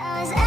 I was